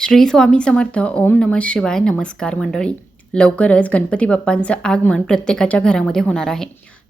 श्री स्वामी समर्थ ओम नम शिवाय नमस्कार मंडळी. लवकरच गणपती बाप्पांचं आगमन प्रत्येकाच्या घरामध्ये होणार आहे.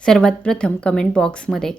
सर्वात प्रथम कमेंट बॉक्समध्ये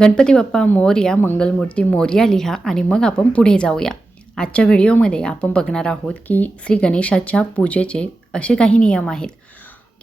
गणपती बाप्पा मोर्या मंगलमूर्ती मोरया लिहा आणि मग आपण पुढे जाऊया. आजच्या व्हिडिओमध्ये आपण बघणार आहोत की श्री गणेशाच्या पूजेचे असे काही नियम आहेत.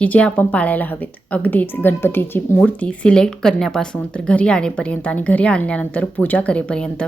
की जे आपण पाळायला हवेत. अगदीच गणपतीची मूर्ती सिलेक्ट करण्यापासून तर घरी आणेपर्यंत आणि घरी आणल्यानंतर पूजा करेपर्यंत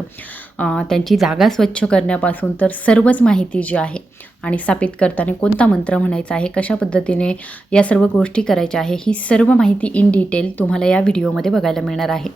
त्यांची जागा स्वच्छ करण्यापासून तर सर्वच माहिती जी आहे आणि स्थापित करताना कोणता मंत्र म्हणायचा आहे कशा पद्धतीने या सर्व गोष्टी करायच्या आहे ही सर्व माहिती इन डिटेल तुम्हाला या व्हिडिओमध्ये बघायला मिळणार आहे.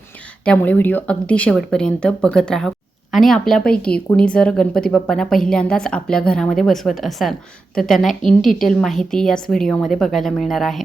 त्यामुळे व्हिडिओ अगदी शेवटपर्यंत बघत राहा. आणि आपल्यापैकी कुणी जर गणपती बाप्पांना पहिल्यांदाच आपल्या घरामध्ये बसवत असाल तर त्यांना इन डिटेल माहिती याच व्हिडिओमध्ये बघायला मिळणार आहे.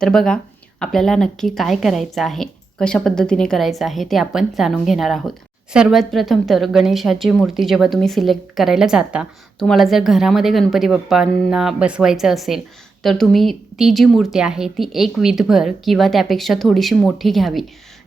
तर बघा आपल्याला नक्की काय करायचं आहे कशा पद्धतीने करायचं आहे ते आपण जाणून घेणार आहोत. सर्वात प्रथम तर गणेशाची मूर्ती जेव्हा तुम्ही सिलेक्ट करायला जाता तुम्हाला जर घरामध्ये गणपती बाप्पांना बसवायचं असेल तर तुम्ही ती जी मूर्ती आहे ती एक विधभर किंवा त्यापेक्षा थोडीशी मोठी घ्यावी.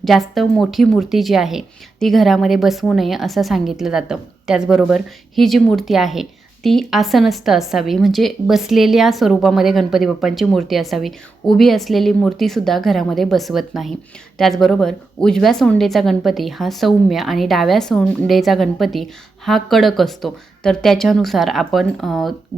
जास्त मोठी मूर्ती जी आहे ती घरामध्ये बसवू नये असं सांगितलं जातं. त्याचबरोबर ही जी मूर्ती आहे ती आसनस्थ असावी. म्हणजे बसलेल्या स्वरूपामध्ये गणपती बाप्पांची मूर्ती असावी. उभी असलेली मूर्तीसुद्धा घरामध्ये बसवत नाही. त्याचबरोबर उजव्या सोंडेचा गणपती हा सौम्य आणि डाव्या सोंडेचा गणपती हा कडक असतो. तर त्याच्यानुसार आपण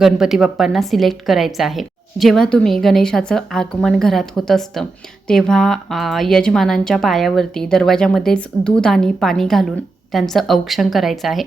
गणपती बाप्पांना सिलेक्ट करायचं आहे. जेव्हा तुम्ही गणेशाचं आगमन घरात होत असतं तेव्हा यजमानांच्या पायावरती दरवाजामध्येच दूध आणि पाणी घालून त्यांचं औक्षण करायचं आहे.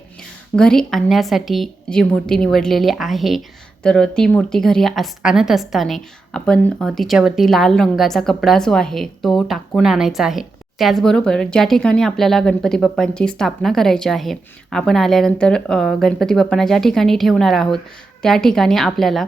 घरी आणण्यासाठी जी मूर्ती निवडलेली आहे तर ती मूर्ती घरी आस आणत असताना आपण तिच्यावरती लाल रंगाचा कपडा जो आहे तो टाकून आणायचा आहे. त्याचबरोबर ज्या ठिकाणी आपल्याला गणपती बाप्पांची स्थापना करायची आहे आपण आल्यानंतर गणपती बाप्पांना ज्या ठिकाणी ठेवणार आहोत त्या ठिकाणी आपल्याला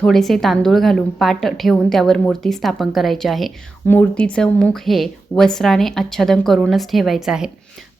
थोडेसे तांदूळ घालून पाट ठेवून त्यावर मूर्ती स्थापन करायची आहे. मूर्तीचं मुख हे वस्त्राने आच्छादन करूनच ठेवायचं आहे.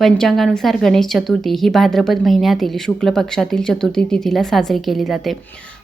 पंचांगानुसार गणेश चतुर्थी ही भाद्रपद महिन्यातील शुक्ल पक्षातील चतुर्थी तिथीला साजरी केली जाते.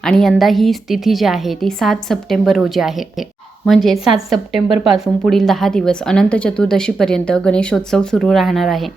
आणि यंदा ही तिथी जी आहे ती सात सप्टेंबर रोजी आहे. म्हणजे सात सप्टेंबरपासून पुढील दहा दिवस अनंत चतुर्दशीपर्यंत गणेशोत्सव सुरू राहणार आहे.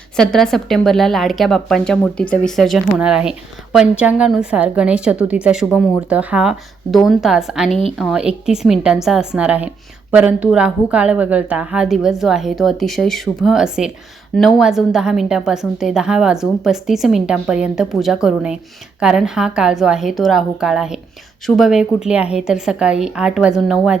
सतरा सप्टेंबरला लाडक्या बाप्पांच्या मूर्तीचं विसर्जन होणार आहे. पंचांगानुसार गणेश चतुर्थीचा शुभ मुहूर्त हा दोन तास आणि एकतीस मिनिटांचा असणार आहे. परंतु राहू काळ वगळता हा दिवस जो आहे तो अतिशय शुभ असेल. नऊ वाजून दहा मिनिटांपासून ते दहा वाजून पस्तीस मिनिटांपर्यंत पूजा करू नये कारण हा काळ जो आहे तो राहू काळ आहे. शुभ वेळ कुठली आहे? तर सकाळी आठ वाजून नऊ वाज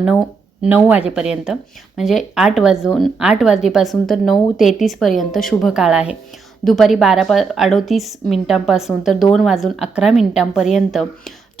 नऊ नऊ वाजेपर्यंत म्हणजे आठ वाजून आठ वाजेपासून तर नऊ तेहतीसपर्यंत शुभ काळ आहे. दुपारी बारा पा अडोतीस मिनिटांपासून तर दोन वाजून अकरा मिनिटांपर्यंत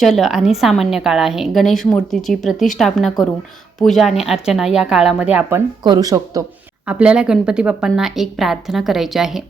चल आणि सामान्य काळ आहे. गणेश मूर्तीची प्रतिष्ठापना करून पूजा आणि अर्चना या काळामध्ये आपण करू शकतो. आपल्याला गणपती बाप्पांना एक प्रार्थना करायची आहे.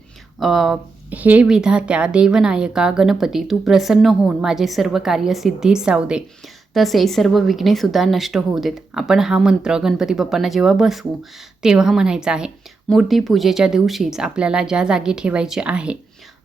हे विधात्या देवनायका गणपती तू प्रसन्न होऊन माझे सर्व कार्य सिद्धीस जाऊ दे. तसे सर्व विघ्नेसुद्धा नष्ट होऊ देत आपण हा मंत्र गणपती बाप्पांना जेव्हा बसवू तेव्हा म्हणायचा आहे मूर्ती पूजेच्या दिवशीच आपल्याला ज्या जागी ठेवायची आहे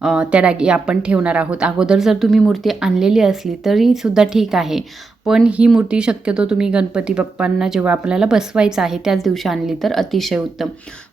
त्या जागी आपण ठेवणार आहोत. अगोदर जर तुम्ही मूर्ती आणलेली असली तरीसुद्धा ठीक आहे. पण ही मूर्ती शक्यतो तुम्ही गणपती बाप्पांना जेव्हा आपल्याला बसवायचं आहे त्याच दिवशी आणली तर अतिशय उत्तम.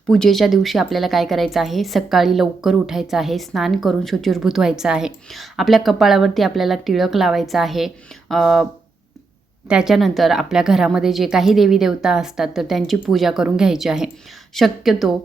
पूजेच्या दिवशी आपल्याला काय करायचं आहे? सकाळी लवकर उठायचं आहे स्नान करून शुचिर्भूत व्हायचं आहे. आपल्या कपाळावरती आपल्याला टिळक लावायचं आहे. त्याच्यानंतर आपल्या घरामध्ये जे काही देवी देवता असतात तर त्यांची पूजा करून घ्यायची आहे. शक्यतो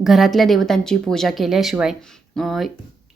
घरातल्या देवतांची पूजा केल्याशिवाय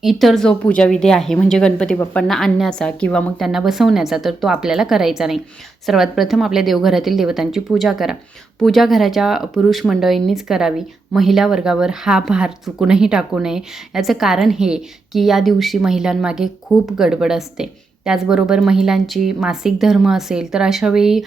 इतर जो पूजाविधी आहे म्हणजे गणपती बाप्पांना आणण्याचा किंवा मग त्यांना बसवण्याचा तर तो आपल्याला करायचा नाही. सर्वात प्रथम आपल्या देवघरातील देवतांची पूजा करा. पूजा घराच्या पुरुष मंडळींनीच करावी. महिला वर्गावर हा भार चुकूनही टाकू नये. याचं कारण हे की या दिवशी महिलांमागे खूप गडबड असते. त्याचबरोबर महिलांची मासिक धर्म असेल तर अशावेळी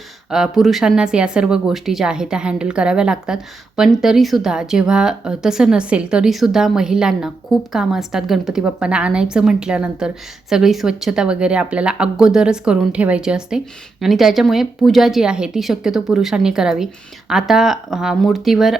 पुरुषांनाच या सर्व गोष्टी ज्या आहेत त्या हँडल कराव्या लागतात. पण तरीसुद्धा जेव्हा तसं नसेल तरीसुद्धा महिलांना खूप कामं असतात. गणपती बाप्पांना आणायचं म्हटल्यानंतर सगळी स्वच्छता वगैरे आपल्याला अगोदरच करून ठेवायची असते. आणि त्याच्यामुळे पूजा जी आहे ती शक्यतो पुरुषांनी करावी. आता मूर्तीवर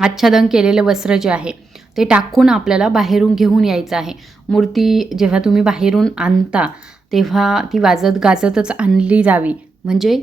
आच्छादन केलेलं वस्त्र जे आहे ते टाकून आपल्याला बाहेरून घेऊन यायचं आहे. मूर्ती जेव्हा तुम्ही बाहेरून आणता तेव्हा ती वाजत गाजतच आणली जावी. म्हणजे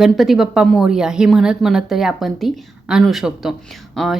गणपती बाप्पा मोर्या हे म्हणत म्हणत तरी आपण ती आणू शकतो.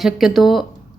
शक्यतो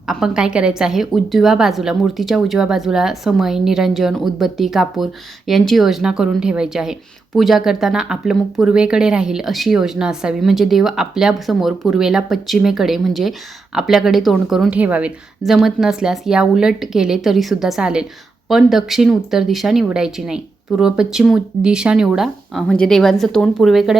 आपण काय करायचं आहे? उजव्या बाजूला मूर्तीच्या उजव्या बाजूला समय निरंजन उदबत्ती कापूर यांची योजना करून ठेवायची आहे. पूजा करताना आपलं मुख पूर्वेकडे राहील अशी योजना असावी. म्हणजे देव आपल्यासमोर पूर्वेला पश्चिमेकडे म्हणजे आपल्याकडे तोंड करून ठेवावेत. जमत नसल्यास या उलट केले तरीसुद्धा चालेल. पण दक्षिण उत्तर दिशा निवडायची नाही. पूर्व पश्चिम उ- दिशा निवडा. म्हणजे देवांचं तोंड पूर्वेकडे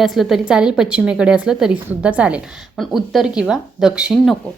असलं तरी चालेल पश्चिमेकडे असलं तरीसुद्धा चालेल. पण उत्तर किंवा दक्षिण नको.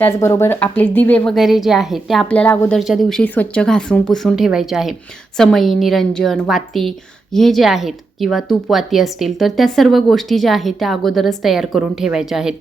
त्याचबरोबर आपले दिवे वगैरे जे आहेत ते आपल्याला अगोदरच्या दिवशी स्वच्छ घासून पुसून ठेवायचे आहे. समई निरंजन वाती हे जे आहेत किंवा तूपवाती असतील तर त्या सर्व गोष्टी ज्या आहेत त्या अगोदरच तयार करून ठेवायच्या आहेत.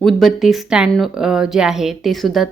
उदबत्ती स्टँड जे आहे ते सुद्धा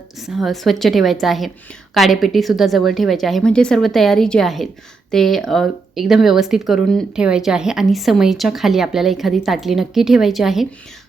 स्वच्छ ठेवायचं आहे. काडेपेटीसुद्धा जवळ ठेवायची आहे. म्हणजे सर्व तयारी जी आहेत ते एकदम व्यवस्थित करून ठेवायचे आहे. आणि समईच्या खाली आपल्याला एखादी ताटली नक्की ठेवायची आहे.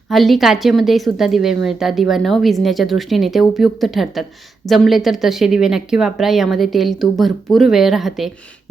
हल्ली काचेमध्ये सुद्धा दिवे मिळतात. दिवा न विजण्याच्या दृष्टीने ते उपयुक्त ठरतात. जमले तर तसे दिवे नक्की वापरा. यामध्ये तेल तूप भरपूर वेळ राहते.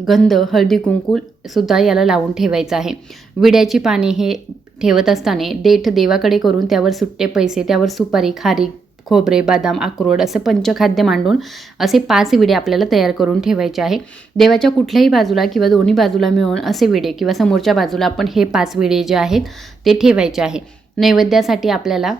गंध हळदी कुंकू सुद्धा याला लावून ठेवायचं आहे. विड्याची पाने हे ठेवत असताना देठ देवाकडे करून त्यावर सुट्टे पैसे त्यावर सुपारी खारी खोबरे बदाम अक्रोड असं पंचखाद्य मांडून असे पाच विडे आपल्याला तयार करून ठेवायचे आहे. देवाच्या कुठल्याही बाजूला किंवा दोन्ही बाजूला मिळून असे विडे किंवा समोरच्या बाजूला आपण हे पाच विडे जे आहेत ते ठेवायचे आहे. नैवेद्यासाठी आपल्याला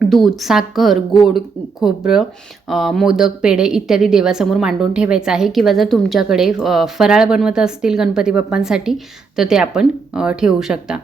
दूध साखर गोड खोबरं मोदक पेढे इत्यादी देवासमोर मांडून ठेवायचं आहे किंवा जर तुमच्याकडे फराळ बनवत असतील गणपती बाप्पांसाठी तर ते आपण ठेवू शकता.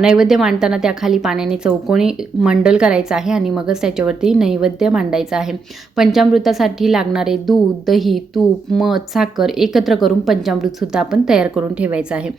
नैवेद्य मांडताना त्याखाली पाण्याने चौकोनी मंडल करायचं आहे आणि मगच त्याच्यावरती नैवेद्य मांडायचं आहे. पंचामृतासाठी लागणारे दूध दही तूप मध साखर एकत्र करून पंचामृतसुद्धा आपण तयार करून ठेवायचं आहे.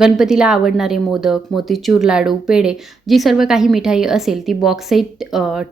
गणपतीला आवडणारे मोदक मोतीचूर लाडू पेढे जी सर्व काही मिठाई असेल ती बॉक्सही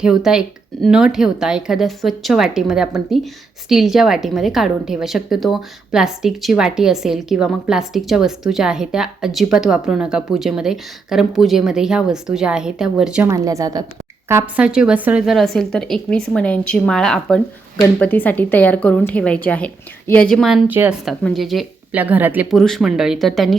ठेवता एक न ठेवता एखाद्या स्वच्छ वाटीमध्ये आपण ती स्टीलच्या वाटीमध्ये काढून ठेवा. शक्यतो प्लास्टिकची वाटी असेल किंवा मग प्लास्टिकच्या वस्तू ज्या आहेत त्या अजिबात वापरू नका पूजेमध्ये. कारण पूजेमध्ये ह्या वस्तू ज्या आहेत त्या वर्ज्य मानल्या जातात. कापसाचे वस्त्र जर असेल तर एकवीस मण्यांची माळ आपण गणपतीसाठी तयार करून ठेवायची आहे. यजमान जे असतात म्हणजे जे आपल्या घरातले पुरुष मंडळी तर त्यांनी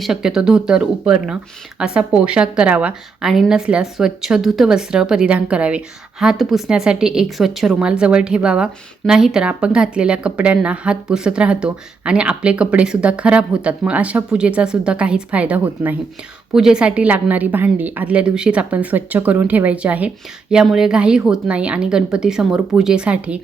शक्यतो धोतर उपरणं असा पोशाख करावा आणि नसल्यास स्वच्छ धुतवस्त्र परिधान करावे. हात पुसण्यासाठी एक स्वच्छ रुमाल जवळ ठेवावा नाहीतर आपण घातलेल्या कपड्यांना हात पुसत राहतो आणि आपले कपडेसुद्धा खराब होतात. मग अशा पूजेचा सुद्धा काहीच फायदा होत नाही. पूजेसाठी लागणारी भांडी आदल्या दिवशीच आपण स्वच्छ करून ठेवायची आहे. यामुळे घाई होत नाही आणि गणपतीसमोर पूजेसाठी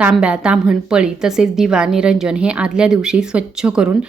तांब्या ताम्हण पळी तसेच दिवा निरंजन हे आदल्या दिवशी स्वच्छ करून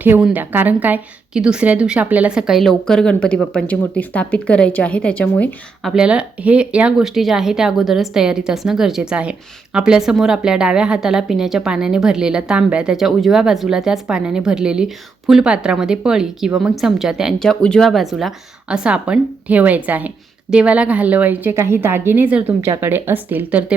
ठेवून द्या. कारण काय? की दुसऱ्या दिवशी आपल्याला सकाळी लवकर गणपती बाप्पांची मूर्ती स्थापित करायची आहे. त्याच्यामुळे आपल्याला हे या गोष्टी ज्या आहेत त्या अगोदरच तयारीत असणं गरजेचं आहे. आपल्यासमोर आपल्या डाव्या हाताला पिण्याच्या पाण्याने भरलेला तांब्या त्याच्या उजव्या बाजूला त्याच पाण्याने भरलेली फुलपात्रामध्ये पळी किंवा मग चमचा त्यांच्या उजव्या बाजूला असं आपण ठेवायचं आहे. देवाला घालवायचे काही दागिने जर तुमच्याकडे असतील तर ते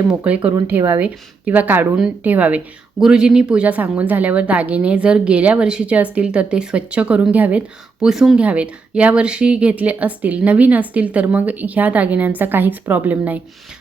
मोकळे करून ठेवावे किंवा काढून ठेवावे. गुरुजींनी पूजा सांगून झाल्यावर दागिने जर गेल्या वर्षीचे असतील तर ते स्वच्छ करून घ्यावेत पुसून घ्यावेत. यावर्षी घेतले असतील नवीन असतील तर मग ह्या दागिन्यांचा काहीच प्रॉब्लेम नाही.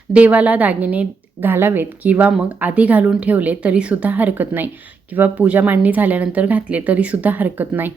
देवाला दागिने घालावेत किंवा मग आधी घालून ठेवले तरीसुद्धा हरकत नाही किंवा पूजा मांडणी झाल्यानंतर घातले तरीसुद्धा हरकत नाही.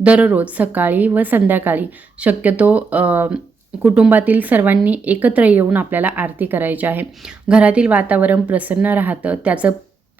दररोज सकाळी व संध्याकाळी शक्यतो कुटुंबातील सर्वांनी एकत्र येऊन आपल्याला आरती करायची आहे. घरातील वातावरण प्रसन्न राहतं त्याचं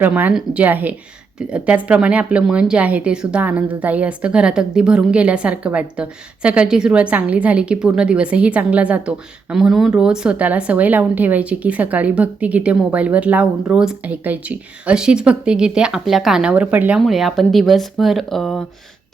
प्रमाण जे आहे त्याचप्रमाणे आपलं मन जे आहे ते सुद्धा आनंददायी असतं. घरात अगदी भरून गेल्यासारखं वाटतं. सकाळची सुरुवात चांगली झाली की पूर्ण दिवसही चांगला जातो. म्हणून रोज स्वतःला सवय लावून ठेवायची की सकाळी भक्तिगीते मोबाईलवर लावून रोज ऐकायची. अशीच भक्तिगीते आपल्या कानावर पडल्यामुळे आपण दिवसभर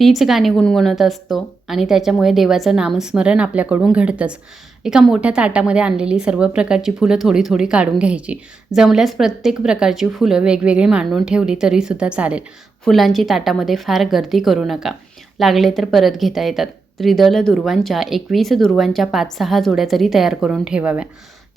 तीच गाणी गुणगुणत असतो आणि त्याच्यामुळे देवाचं नामस्मरण आपल्याकडून घडतंच. एका मोठ्या ताटामध्ये आणलेली सर्व प्रकारची फुलं थोडी थोडी काढून घ्यायची. जमल्यास प्रत्येक प्रकारची फुलं वेगवेगळी मांडून ठेवली तरीसुद्धा चालेल. फुलांची ताटामध्ये फार गर्दी करू नका. लागले तर परत घेता येतात. त्रिदल दुर्वांच्या एकवीस दुर्वांच्या पाच सहा जोड्या तरी तयार करून ठेवाव्या.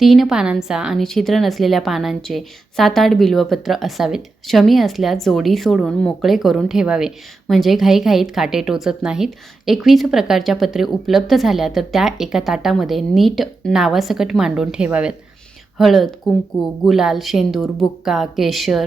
तीन पानांचा आणि छिद्र नसलेल्या पानांचे सात आठ बिल्वपत्र असावेत. शमी असल्यास जोडी सोडून मोकळे करून ठेवावे. म्हणजे घाईघाईत काटे टोचत नाहीत. एकवीस प्रकारच्या पत्रे उपलब्ध झाल्या तर त्या एका ताटामध्ये नीट नावासकट मांडून ठेवाव्यात. हळद कुंकू गुलाल शेंदूर बुक्का केशर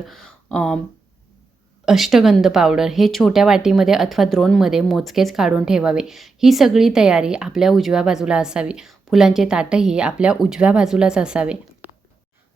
अष्टगंध पावडर हे छोट्या वाटीमध्ये अथवा द्रोणमध्ये मोजकेच काढून ठेवावे. ही सगळी तयारी आपल्या उजव्या बाजूला असावी. फुलांचे ताटही आपल्या उजव्या बाजूलाच असावे.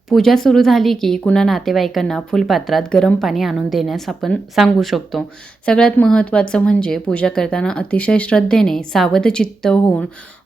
पूजा सुरू झाली की कुणा नातेवाईकांना फुलपात्रात गरम पाणी आणून देण्यास आपण सांगू शकतो. सगळ्यात महत्त्वाचं म्हणजे पूजा करताना अतिशय श्रद्धेने सावधचित्त होऊन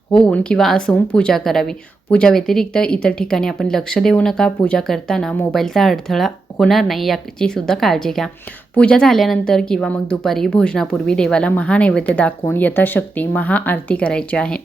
होऊन किंवा असून पूजा करावी. पूजा व्यतिरिक्त इतर ठिकाणी आपण लक्ष देऊ नका. पूजा करताना मोबाईलचा अडथळा होणार नाही याची सुद्धा काळजी घ्या. पूजा झाल्यानंतर किंवा मग दुपारी भोजनापूर्वी देवाला महानैवेद्य दाखवून यथाशक्ती महाआरती करायची आहे.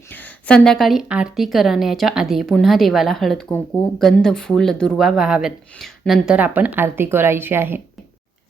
संध्याकाळी आरती करण्याच्या आधी पुन्हा देवाला हळद कुंकू गंध फूल दुर्वा वाहाव्यात. नंतर आपण आरती करायची आहे.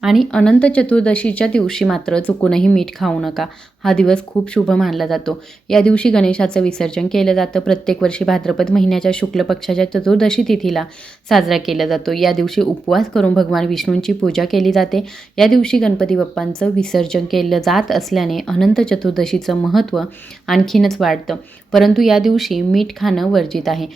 आणि अनंत चतुर्दशीच्या दिवशी मात्र चुकूनही मीठ खाऊ नका. हा दिवस खूप शुभ मानला जातो. या दिवशी गणेशाचं विसर्जन केलं जातं. प्रत्येक वर्षी भाद्रपद महिन्याच्या शुक्ल पक्षाच्या चतुर्दशी तिथीला साजरा केला जातो. या दिवशी उपवास करून भगवान विष्णूंची पूजा केली जाते. या दिवशी गणपती बाप्पांचं विसर्जन केलं जात असल्याने अनंत चतुर्दशीचं महत्त्व आणखीनच वाढतं. परंतु या दिवशी मीठ खाणं वर्जित आहे.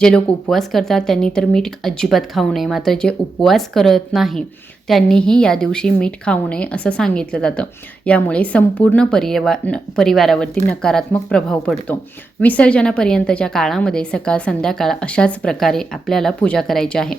जे लोक उपवास करतात त्यांनी तर मीठ अजिबात खाऊ नये. मात्र जे उपवास करत नाही त्यांनीही या दिवशी मीठ खाऊ नये असं सांगितलं जातं. यामुळे संपूर्ण परिवा परिवारावरती नकारात्मक प्रभाव पडतो. विसर्जनापर्यंतच्या काळामध्ये सकाळ संध्याकाळ अशाच प्रकारे आपल्याला पूजा करायची आहे.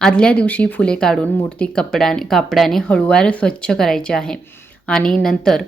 आदल्या दिवशी फुले काढून मूर्ती कपडा कापडाने हळूवार स्वच्छ करायची आहे. आणि नंतर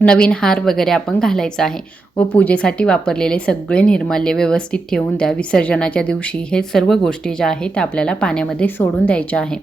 नवीन हार वगैरे आपण घालायचा आहे व पूजेसाठी वापरलेले सगळे निर्माल्य व्यवस्थित ठेवून द्या. विसर्जनाच्या दिवशी हे सर्व गोष्टी ज्या आहेत त्या आपल्याला पाण्यामध्ये सोडून द्यायच्या आहे.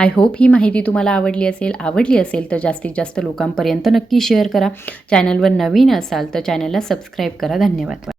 आय होप ही माहिती तुम्हाला आवडली असेल आवडली असेल तर जास्तीत जास्त लोकांपर्यंत नक्की शेअर करा. चॅनलवर नवीन असाल तर चॅनलला सबस्क्राईब करा. धन्यवाद.